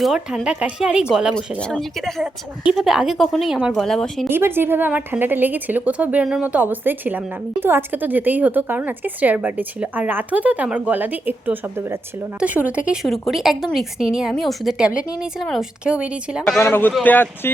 জ্বর ঠান্ডা কাশি আর এই গলা বসে যাওয়া। সঞ্জীবকে দেখা যাচ্ছে না। এইভাবে আগে কখনোই আমার গলা বসেনি। এবার যেভাবে আমার ঠান্ডাটা লেগেছিল কোথাও বেরোনোর মতো অবস্থায় ছিলাম না আমি। কিন্তু আজকে তো যেতেই হতো কারণ আজকে শ্রেয়ার বার্থডে ছিল। আর রাত হতে হতে আমার গলা দিয়ে একটুও শব্দ বেরাচ্ছিল না। তো শুরু থেকেই শুরু করি একদম রিস্ক নিয়ে নিয়ে আমি ওষুধের ট্যাবলেট নিয়ে নিয়েছিলাম আর ওষুধ খেয়েও বেরিয়েছিলাম। এখন আমরা ঘুরতে যাচ্ছি।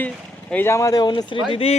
এই যে আমাদের অনুশ্রী দিদি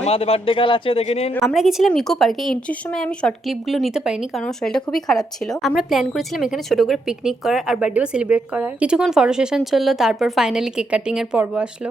আমাদের বার্থডে কাল আছে দেখে নিন। আমরা গেছিলাম ইকো পার্কে এন্ট্রির সময় আমি শর্ট ক্লিপগুলো নিতে পারিনি কারণ আমার শরীরটা খুবই খারাপ ছিল। আমরা প্ল্যান করেছিলাম এখানে ছোট করে পিকনিক করার আর বার্থডেও সেলিব্রেট করার। কিছুক্ষণ ফটো সেশন চলল তারপর ফাইনালি কেক কাটিং এর পর্ব আসলো।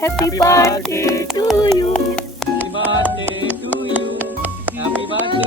হ্যাপি বার্থডে টু ইউ বলেছে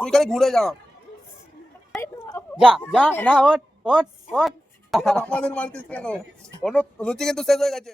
তুই খালি ঘুরে যা। যা যা না ওট ওট ওট আমাদের মারতিস কেন? অন্য লুচি কিন্তু শেষ হয়ে গেছে।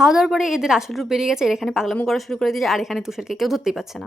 খাওয়া দাওয়ার পরে এদের আসল রূপ বেরিয়ে গেছে এর এখানে পাগলামো করা শুরু করে দিয়েছে আর এখানে তুষারকে কেউ ধরতেই পারছে না।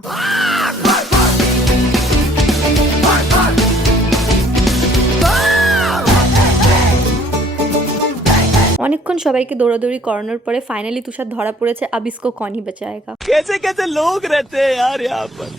অনেকক্ষণ সবাইকে দৌড়াদৌড়ি করানোর পরে ফাইনালি তুষার ধরা পড়েছে আবিস্কো কনি বেচায়েগা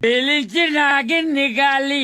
बिलीची नागिन निघाली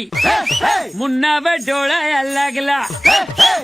मुन्ना डोळा लागला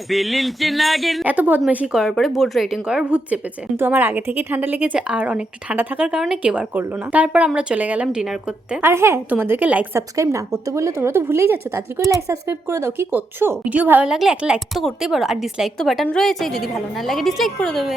बिलीची नागिन এত বদমাইশি করার পরে বোট রাইডিং করার ভূত চেপেছে কিন্তু আমার আগে থেকেই ঠান্ডা লেগেছে আর অনেকটা ঠান্ডা থাকার কারণে কেউ আর করলো না তারপর আমরা চলে গেলাম ডিনার করতে আর হ্যাঁ তোমাদেরকে লাইক সাবস্ক্রাইব না করতে বললে তোমরা তো ভুলেই যাচ্ছ তাড়াতাড়ি করে লাইক সাবস্ক্রাইব করে দাও কি করছো ভিডিও ভালো লাগলে একটা লাইক তো করতেই পারো আর ডিসলাইক তো বাটন রয়েছে যদি ভালো না লাগে ডিসলাইক করে দেবে।